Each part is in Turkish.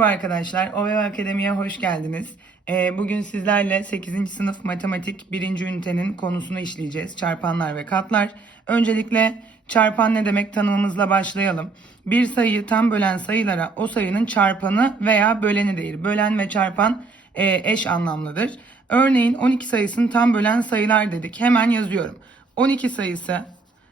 Merhaba arkadaşlar, OVV Akademi'ye hoş geldiniz. Ee, bugün sizlerle 8. sınıf matematik 1. ünitenin konusunu işleyeceğiz. Çarpanlar ve katlar. Öncelikle çarpan ne demek tanımımızla başlayalım. Bir sayıyı tam bölen sayılara o sayının çarpanı veya böleni değil. Bölen ve çarpan e, eş anlamlıdır. Örneğin 12 sayısını tam bölen sayılar dedik. Hemen yazıyorum. 12 sayısı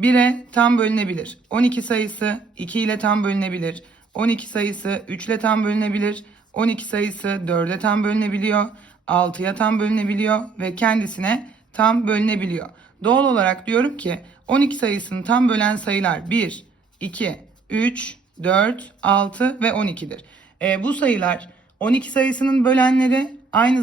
1'e tam bölünebilir. 12 sayısı 2 ile tam bölünebilir. 12 sayısı 3 ile tam bölünebilir. 12 sayısı 4'e tam bölünebiliyor. 6'ya tam bölünebiliyor ve kendisine tam bölünebiliyor. Doğal olarak diyorum ki 12 sayısını tam bölen sayılar 1, 2, 3, 4, 6 ve 12'dir. E, bu sayılar 12 sayısının bölenleri aynı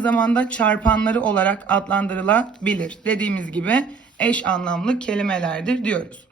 zamanda çarpanları olarak adlandırılabilir. Dediğimiz gibi eş anlamlı kelimelerdir diyoruz.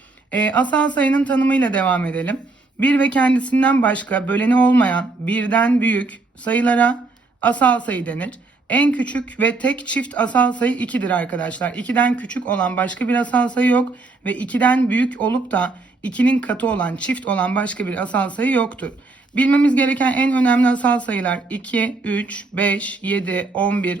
E, asal sayının tanımıyla devam edelim. Bir ve kendisinden başka böleni olmayan birden büyük sayılara asal sayı denir. En küçük ve tek çift asal sayı 2'dir arkadaşlar. 2'den küçük olan başka bir asal sayı yok ve 2'den büyük olup da 2'nin katı olan çift olan başka bir asal sayı yoktur. Bilmemiz gereken en önemli asal sayılar 2, 3, 5, 7, 11,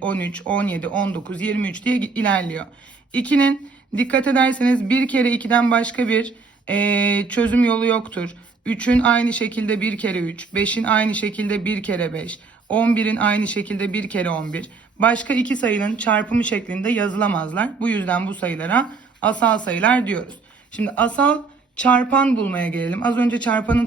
13, 17, 19, 23 diye ilerliyor. 2'nin dikkat ederseniz bir kere 2'den başka bir eee, çözüm yolu yoktur. 3'ün aynı şekilde bir kere 3, 5'in aynı şekilde bir kere 5, 11'in aynı şekilde bir kere 11. Başka iki sayının çarpımı şeklinde yazılamazlar. Bu yüzden bu sayılara asal sayılar diyoruz. Şimdi asal çarpan bulmaya gelelim. Az önce çarpanın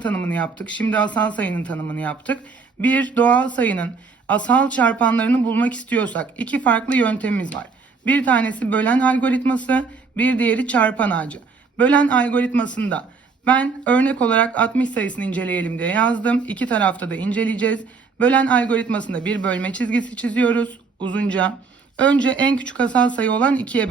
tanımını yaptık. Şimdi asal sayının tanımını yaptık. Bir doğal sayının asal çarpanlarını bulmak istiyorsak iki farklı yöntemimiz var. Bir tanesi bölen algoritması, bir diğeri çarpan ağacı. Bölen algoritmasında ben örnek olarak 60 sayısını inceleyelim diye yazdım. İki tarafta da inceleyeceğiz. Bölen algoritmasında bir bölme çizgisi çiziyoruz uzunca. Önce en küçük asal sayı olan 2'ye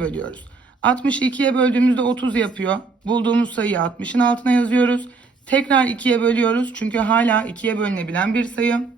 bölüyoruz. 60'ı 2'ye böldüğümüzde 30 yapıyor. Bulduğumuz sayıyı 60'ın altına yazıyoruz. Tekrar 2'ye bölüyoruz çünkü hala 2'ye bölünebilen bir sayı.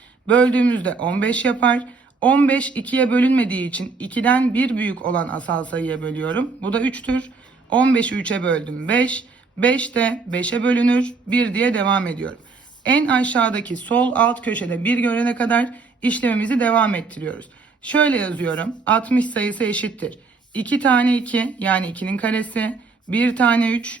Böldüğümüzde 15 yapar. 15 2'ye bölünmediği için 2'den bir büyük olan asal sayıya bölüyorum. Bu da 3'tür. 15'i 3'e böldüm 5. 5 de 5'e bölünür 1 diye devam ediyorum. En aşağıdaki sol alt köşede 1 görene kadar işlemimizi devam ettiriyoruz. Şöyle yazıyorum. 60 sayısı eşittir. 2 tane 2 yani 2'nin karesi. 1 tane 3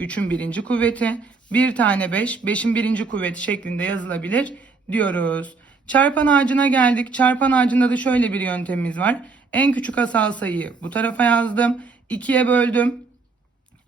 3'ün birinci kuvveti. 1 tane 5 5'in birinci kuvveti şeklinde yazılabilir diyoruz. Çarpan ağacına geldik. Çarpan ağacında da şöyle bir yöntemimiz var. En küçük asal sayıyı bu tarafa yazdım. 2'ye böldüm.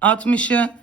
60'ı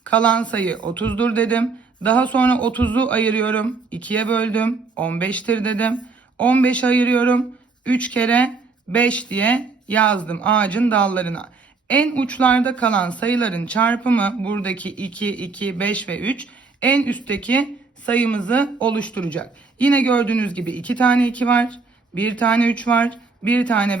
kalan sayı 30'dur dedim. Daha sonra 30'u ayırıyorum. 2'ye böldüm. 15'tir dedim. 15 ayırıyorum. 3 kere 5 diye yazdım ağacın dallarına. En uçlarda kalan sayıların çarpımı buradaki 2, 2, 5 ve 3 en üstteki sayımızı oluşturacak. Yine gördüğünüz gibi 2 tane 2 var, 1 tane 3 var, 1 tane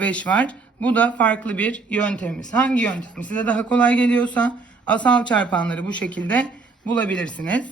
5 var. Bu da farklı bir yöntemimiz. Hangi yöntem size daha kolay geliyorsa asal çarpanları bu şekilde bulabilirsiniz.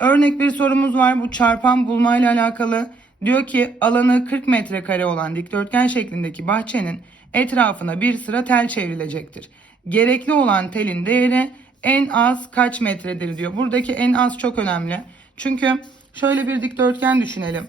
Örnek bir sorumuz var. Bu çarpan bulma ile alakalı. Diyor ki alanı 40 metrekare olan dikdörtgen şeklindeki bahçenin etrafına bir sıra tel çevrilecektir. Gerekli olan telin değeri en az kaç metredir diyor. Buradaki en az çok önemli. Çünkü şöyle bir dikdörtgen düşünelim.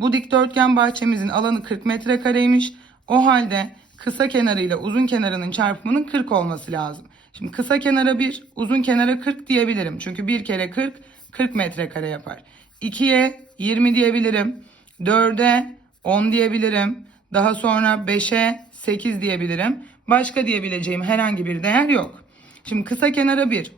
Bu dikdörtgen bahçemizin alanı 40 metrekareymiş. O halde kısa kenarıyla uzun kenarının çarpımının 40 olması lazım. Şimdi kısa kenara 1, uzun kenara 40 diyebilirim. Çünkü 1 kere 40, 40 metrekare yapar. 2'ye 20 diyebilirim. 4'e 10 diyebilirim. Daha sonra 5'e 8 diyebilirim. Başka diyebileceğim herhangi bir değer yok. Şimdi kısa kenara 1,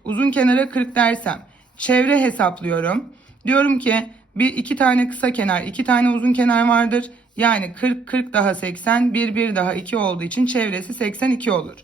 uzun kenara 40 dersem çevre hesaplıyorum. Diyorum ki bir iki tane kısa kenar, iki tane uzun kenar vardır. Yani 40 40 daha 80, 1 1 daha 2 olduğu için çevresi 82 olur.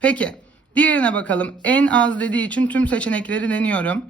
Peki diğerine bakalım. En az dediği için tüm seçenekleri deniyorum.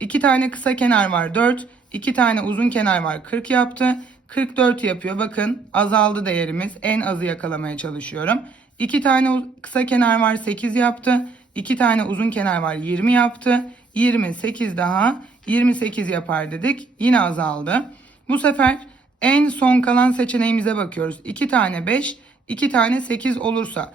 2 tane kısa kenar var 4, 2 tane uzun kenar var 40 yaptı. 44 yapıyor. Bakın azaldı değerimiz. En azı yakalamaya çalışıyorum. 2 tane kısa kenar var 8 yaptı. 2 tane uzun kenar var 20 yaptı. 28 daha 28 yapar dedik. Yine azaldı. Bu sefer en son kalan seçeneğimize bakıyoruz. 2 tane 5, 2 tane 8 olursa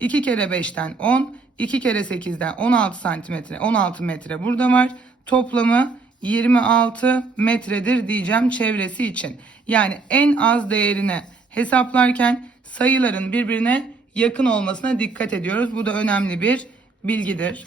2 kere 5'ten 10, 2 kere 8'den 16 santimetre, 16 metre burada var. Toplamı 26 metredir diyeceğim çevresi için. Yani en az değerine hesaplarken sayıların birbirine yakın olmasına dikkat ediyoruz. Bu da önemli bir bilgidir.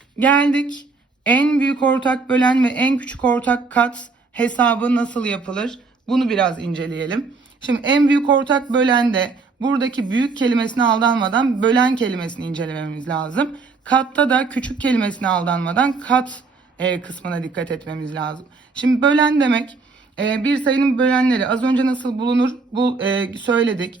Geldik en büyük ortak bölen ve en küçük ortak kat hesabı nasıl yapılır? Bunu biraz inceleyelim. Şimdi en büyük ortak bölende buradaki büyük kelimesine aldanmadan bölen kelimesini incelememiz lazım. Katta da küçük kelimesine aldanmadan kat e, kısmına dikkat etmemiz lazım. Şimdi bölen demek e, bir sayının bölenleri az önce nasıl bulunur bu e, söyledik.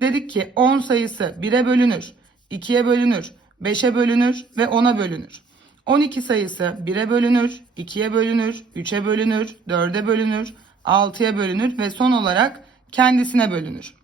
Dedik ki 10 sayısı 1'e bölünür, 2'ye bölünür, 5'e bölünür ve 10'a bölünür. 12 sayısı 1'e bölünür, 2'ye bölünür, 3'e bölünür, 4'e bölünür, 6'ya bölünür ve son olarak kendisine bölünür.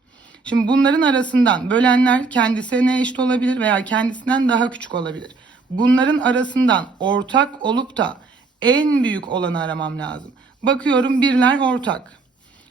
Şimdi bunların arasından bölenler kendisine eşit olabilir veya kendisinden daha küçük olabilir. Bunların arasından ortak olup da en büyük olanı aramam lazım. Bakıyorum birler ortak.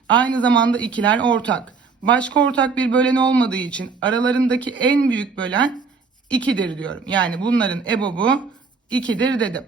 Aynı zamanda ikiler ortak. Başka ortak bir bölen olmadığı için aralarındaki en büyük bölen 2'dir diyorum. Yani bunların EBOB'u 2'dir dedim.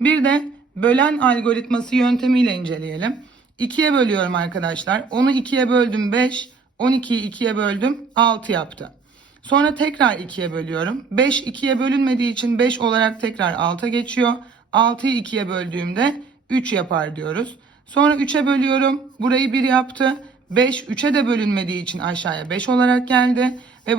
Bir de bölen algoritması yöntemiyle inceleyelim. 2'ye bölüyorum arkadaşlar. 10'u 2'ye böldüm 5. 12'yi 2'ye böldüm 6 yaptı. Sonra tekrar 2'ye bölüyorum. 5 2'ye bölünmediği için 5 olarak tekrar 6'a geçiyor. 6'yı 2'ye böldüğümde 3 yapar diyoruz. Sonra 3'e bölüyorum. Burayı 1 yaptı. 5 3'e de bölünmediği için aşağıya 5 olarak geldi. Ve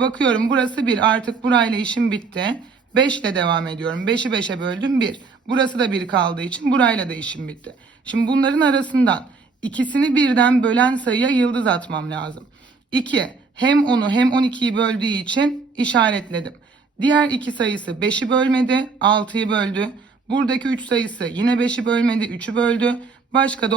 bakıyorum burası 1 artık burayla işim bitti. 5 ile devam ediyorum. 5'i 5'e böldüm 1. Burası da 1 kaldığı için burayla da işim bitti. Şimdi bunların arasından ikisini birden bölen sayıya yıldız atmam lazım. 2 hem 10'u hem 12'yi böldüğü için işaretledim. Diğer iki sayısı 5'i bölmedi 6'yı böldü. Buradaki 3 sayısı yine 5'i bölmedi 3'ü böldü. Başka da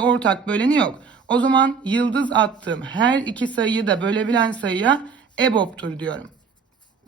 ortak böleni yok. O zaman yıldız attığım her iki sayıyı da bölebilen sayıya EBOB'tur diyorum.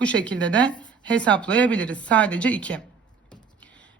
Bu şekilde de hesaplayabiliriz. Sadece 2.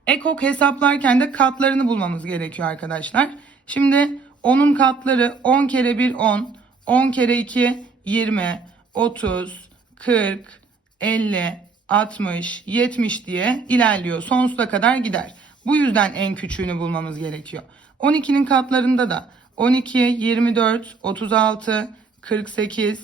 Ekok hesaplarken de katlarını bulmamız gerekiyor arkadaşlar. Şimdi 10'un katları 10 kere 1 10, 10 kere 2 20, 30, 40, 50, 60, 70 diye ilerliyor. Sonsuza kadar gider. Bu yüzden en küçüğünü bulmamız gerekiyor. 12'nin katlarında da 12, 24, 36, 48,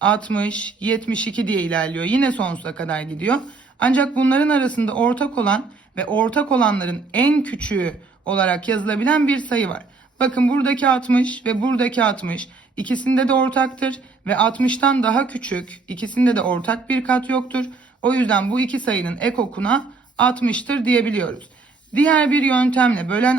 60, 72 diye ilerliyor. Yine sonsuza kadar gidiyor. Ancak bunların arasında ortak olan ve ortak olanların en küçüğü olarak yazılabilen bir sayı var. Bakın buradaki 60 ve buradaki 60 ikisinde de ortaktır ve 60'tan daha küçük ikisinde de ortak bir kat yoktur. O yüzden bu iki sayının ekokuna 60'tır diyebiliyoruz. Diğer bir yöntemle bölen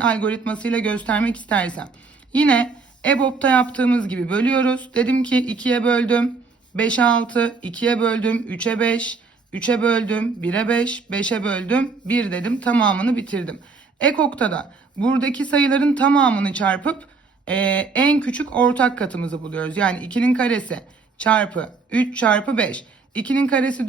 algoritmasıyla göstermek istersem yine EBOB'da yaptığımız gibi bölüyoruz. Dedim ki 2'ye böldüm. 5'e 6, 2'ye böldüm, 3'e 5, 3'e böldüm, 1'e 5, 5'e böldüm, 1 dedim tamamını bitirdim. Ekok'ta da buradaki sayıların tamamını çarpıp e, en küçük ortak katımızı buluyoruz. Yani 2'nin karesi çarpı 3 çarpı 5. 2'nin karesi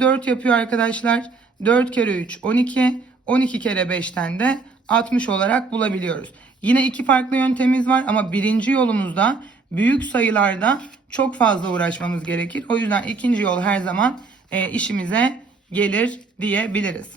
4 yapıyor arkadaşlar. 4 kere 3 12. 12 kere 5'ten de 60 olarak bulabiliyoruz. Yine iki farklı yöntemimiz var ama birinci yolumuzda büyük sayılarda çok fazla uğraşmamız gerekir. O yüzden ikinci yol her zaman e, işimize gelir diyebiliriz.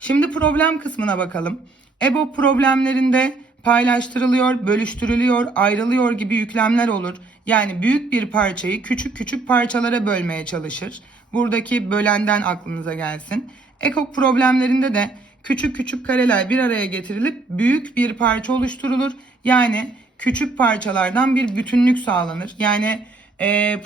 Şimdi problem kısmına bakalım. EBOB problemlerinde paylaştırılıyor, bölüştürülüyor, ayrılıyor gibi yüklemler olur. Yani büyük bir parçayı küçük küçük parçalara bölmeye çalışır. Buradaki bölenden aklınıza gelsin. EKOK problemlerinde de küçük küçük kareler bir araya getirilip büyük bir parça oluşturulur. Yani küçük parçalardan bir bütünlük sağlanır. Yani e,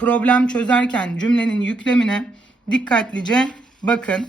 problem çözerken cümlenin yüklemine dikkatlice bakın.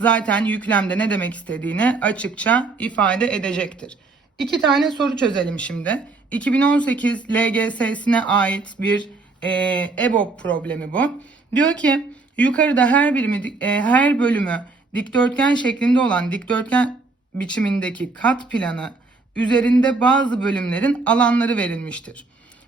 Zaten yüklemde ne demek istediğini açıkça ifade edecektir. İki tane soru çözelim şimdi. 2018 LGS'sine ait bir e, EBOB problemi bu. Diyor ki yukarıda her birimi e, her bölümü dikdörtgen şeklinde olan dikdörtgen biçimindeki kat planı üzerinde bazı bölümlerin alanları verilmiştir.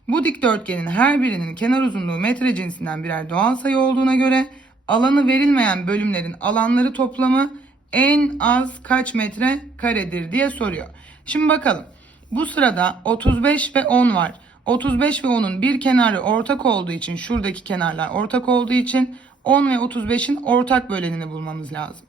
Bu dikdörtgenin her birinin kenar uzunluğu metre cinsinden birer doğal sayı olduğuna göre alanı verilmeyen bölümlerin alanları toplamı en az kaç metre karedir diye soruyor. Şimdi bakalım. Bu sırada 35 ve 10 var. 35 ve 10'un bir kenarı ortak olduğu için şuradaki kenarlar ortak olduğu için 10 ve 35'in ortak bölenini bulmamız lazım.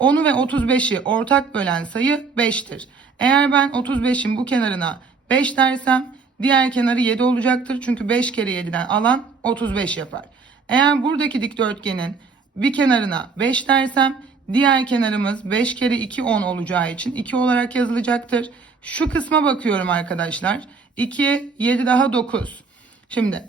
10'u ve 35'i ortak bölen sayı 5'tir. Eğer ben 35'in bu kenarına 5 dersem diğer kenarı 7 olacaktır. Çünkü 5 kere 7'den alan 35 yapar. Eğer buradaki dikdörtgenin bir kenarına 5 dersem diğer kenarımız 5 kere 2 10 olacağı için 2 olarak yazılacaktır. Şu kısma bakıyorum arkadaşlar. 2 7 daha 9. Şimdi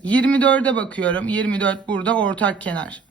24'e bakıyorum. 24 burada ortak kenar.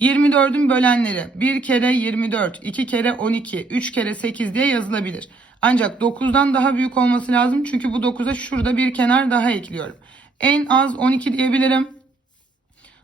24'ün bölenleri 1 kere 24, 2 kere 12, 3 kere 8 diye yazılabilir. Ancak 9'dan daha büyük olması lazım. Çünkü bu 9'a şurada bir kenar daha ekliyorum. En az 12 diyebilirim.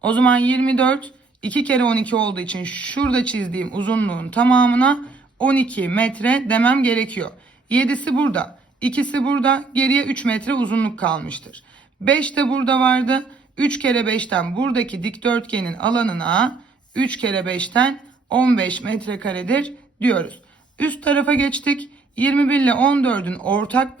O zaman 24 2 kere 12 olduğu için şurada çizdiğim uzunluğun tamamına 12 metre demem gerekiyor. 7'si burada. 2'si burada. Geriye 3 metre uzunluk kalmıştır. 5 de burada vardı. 3 kere 5'ten buradaki dikdörtgenin alanına 3 kere 5'ten 15 metrekaredir diyoruz. Üst tarafa geçtik. 21 ile 14'ün ortak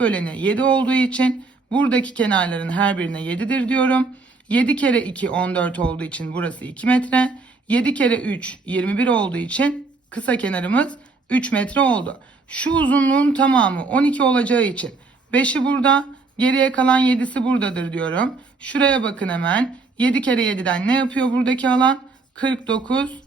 böleni 7 olduğu için buradaki kenarların her birine 7'dir diyorum. 7 kere 2 14 olduğu için burası 2 metre. 7 kere 3 21 olduğu için kısa kenarımız 3 metre oldu. Şu uzunluğun tamamı 12 olacağı için 5'i burada geriye kalan 7'si buradadır diyorum. Şuraya bakın hemen. 7 kere 7'den ne yapıyor buradaki alan? 49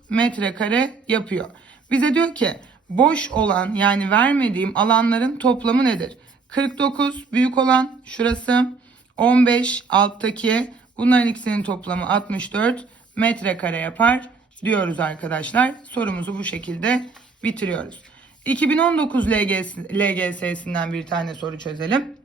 metrekare yapıyor. Bize diyor ki boş olan yani vermediğim alanların toplamı nedir? 49 büyük olan şurası 15 alttaki bunların ikisinin toplamı 64 metrekare yapar diyoruz arkadaşlar. Sorumuzu bu şekilde bitiriyoruz. 2019 LGS, LGS'sinden bir tane soru çözelim.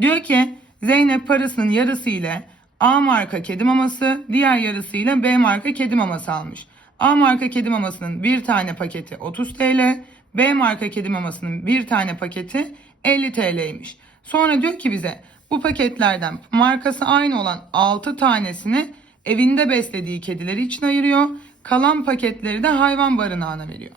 Diyor ki Zeynep parasının yarısı ile A marka kedi maması, diğer yarısı ile B marka kedi maması almış. A marka kedi mamasının bir tane paketi 30 TL, B marka kedi mamasının bir tane paketi 50 TL'ymiş. Sonra diyor ki bize bu paketlerden markası aynı olan 6 tanesini evinde beslediği kedileri için ayırıyor. Kalan paketleri de hayvan barınağına veriyor.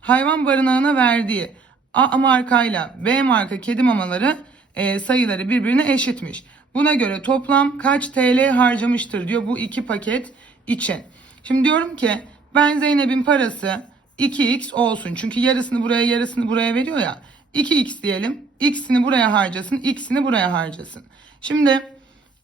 Hayvan barınağına verdiği A markayla B marka kedi mamaları e, sayıları birbirine eşitmiş. Buna göre toplam kaç TL harcamıştır diyor bu iki paket için. Şimdi diyorum ki ben Zeynep'in parası 2x olsun. Çünkü yarısını buraya yarısını buraya veriyor ya. 2x diyelim. X'ini buraya harcasın. X'ini buraya harcasın. Şimdi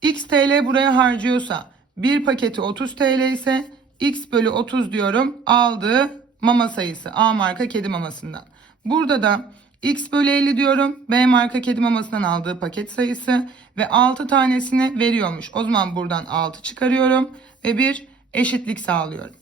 x TL buraya harcıyorsa bir paketi 30 TL ise x bölü 30 diyorum. Aldığı mama sayısı A marka kedi mamasından. Burada da X bölü 50 diyorum. B marka kedi mamasından aldığı paket sayısı ve 6 tanesini veriyormuş. O zaman buradan 6 çıkarıyorum ve bir eşitlik sağlıyorum.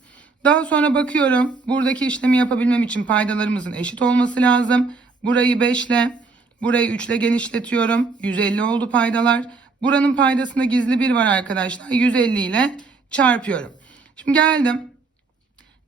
Daha sonra bakıyorum. Buradaki işlemi yapabilmem için paydalarımızın eşit olması lazım. Burayı 5 ile, burayı 3 ile genişletiyorum. 150 oldu paydalar. Buranın paydasında gizli bir var arkadaşlar. 150 ile çarpıyorum. Şimdi geldim.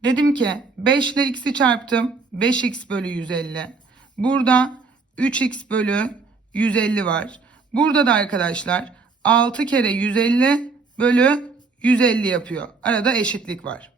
Dedim ki 5 ile x'i çarptım. 5x bölü 150. Burada 3x bölü 150 var. Burada da arkadaşlar 6 kere 150 bölü 150 yapıyor. Arada eşitlik var.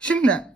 Şimdi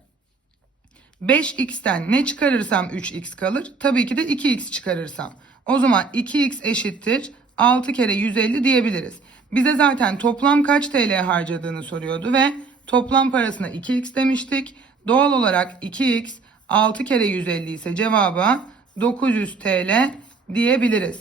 5x'ten ne çıkarırsam 3x kalır. Tabii ki de 2x çıkarırsam. O zaman 2x eşittir 6 kere 150 diyebiliriz. Bize zaten toplam kaç TL harcadığını soruyordu ve toplam parasına 2x demiştik. Doğal olarak 2x 6 kere 150 ise cevaba 900 TL diyebiliriz.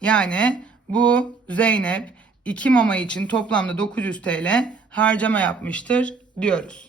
Yani bu Zeynep 2 mama için toplamda 900 TL harcama yapmıştır diyoruz.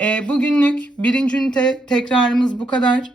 E, bugünlük birinci ünite tekrarımız bu kadar.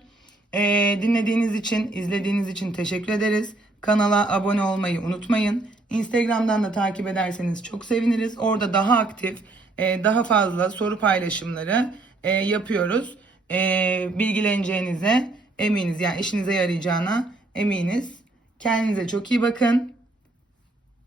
E, dinlediğiniz için, izlediğiniz için teşekkür ederiz. Kanala abone olmayı unutmayın. Instagram'dan da takip ederseniz çok seviniriz. Orada daha aktif, e, daha fazla soru paylaşımları e, yapıyoruz. E, bilgileneceğinize eminiz. Yani işinize yarayacağına eminiz. Kendinize çok iyi bakın.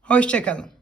Hoşçakalın.